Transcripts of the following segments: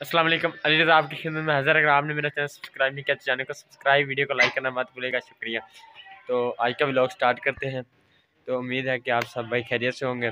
वालेकुम। अली रज़ा आपकी खिदमत में हज़र अगर आपने मेरा चैनल सब्सक्राइब नहीं किया तो चैनल को सब्सक्राइब, वीडियो को लाइक करना मत भूलेगा शुक्रिया। तो आज का ब्लॉग स्टार्ट करते हैं। तो उम्मीद है कि आप सब भाई खैरियत से होंगे।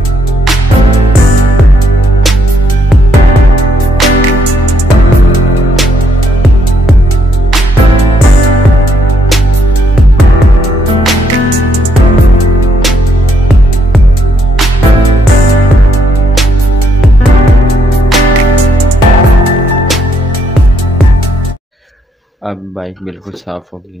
अब बाइक बिल्कुल साफ़ हो गई।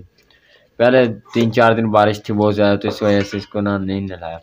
पहले तीन चार दिन बारिश थी बहुत ज़्यादा तो इस वजह से इसको ना नहीं नहलाया।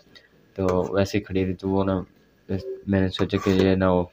तो वैसे ही खड़ी थी तो वो ना मैंने सोचा कि ये ना हो,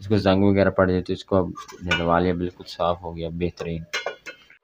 इसको जंग वगैरह पड़ जाए तो इसको अब नहलवा लिया, बिल्कुल साफ़ हो गया, बेहतरीन।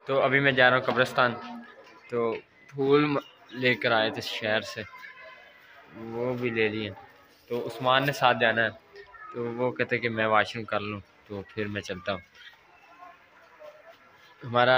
तो अभी मैं जा रहा हूँ कब्रस्तान। तो फूल लेकर आए थे शहर से। वो भी ले लिए। तो उस्मान ने साथ जाना है। तो वो कहते कि मैं वाशरूम कर लूँ तो फिर मैं चलता हूँ। हमारा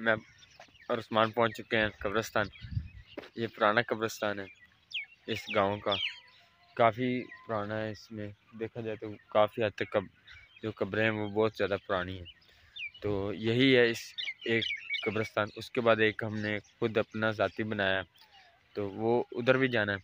मैं और उस्मान पहुँच चुके हैं कब्रस्तान। ये पुराना कब्रस्तान है, इस गाँव का। काफ़ी पुराना है इसमें। देखा जाए तो काफ़ी हद तक कब, जो कब्रें हैं वो बहुत ज़्यादा पुरानी हैं। तो यही है इस एक कब्रस्तान। उसके बाद एक हमने खुद अपना ज़ाती बनाया तो वो उधर भी जाना है।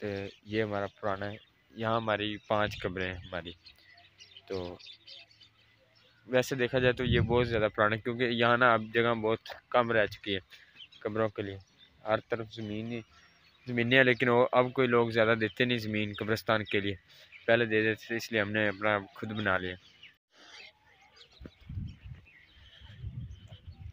तो ये हमारा पुराना है। यहाँ हमारी पाँच कब्रें हैं हमारी। तो वैसे देखा जाए तो ये बहुत ज़्यादा पुराना, क्योंकि यहाँ ना अब जगह बहुत कम रह चुकी है कमरों के लिए। हर तरफ़ ज़मीन ही, ज़मीनें हैं लेकिन वो अब कोई लोग ज़्यादा देते नहीं ज़मीन कब्रस्तान के लिए। पहले दे देते थे, इसलिए हमने अपना खुद बना लिया।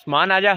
उस्मान आजा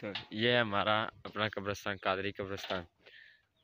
तो ये हमारा अपना कब्रस्तान, कादरी कब्रस्तान।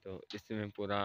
तो इसमें पूरा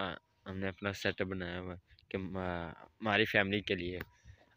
हमने अपना सेटअप बनाया हुआ कि हमारी फैमिली के लिए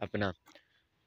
अपना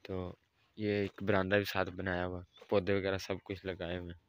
तो ये एक बरामदा भी साथ बनाया हुआ, पौधे वगैरह सब कुछ लगाए हुए हैं।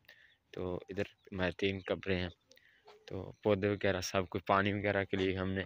तो इधर हमारे तीन कमरे हैं तो पौधे वगैरह सब कुछ, पानी वगैरह के लिए हमने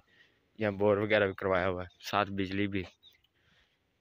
यहाँ बोर वगैरह भी करवाया हुआ है, साथ बिजली भी।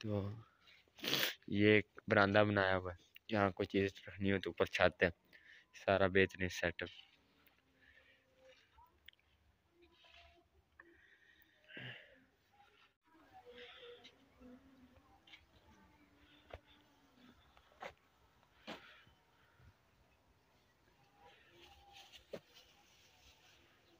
तो ये एक बरामदा बनाया हुआ है, यहाँ कोई चीज़ रखनी हो तो ऊपर छत है, सारा बेचने सेटअप।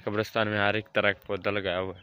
कब्रिस्तान में हर एक तरह का पौधा लगाया हुआ है।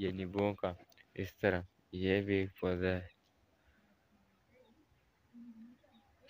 ये नींबुओं का, इस तरह, ये भी एक पौधा है।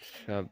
सब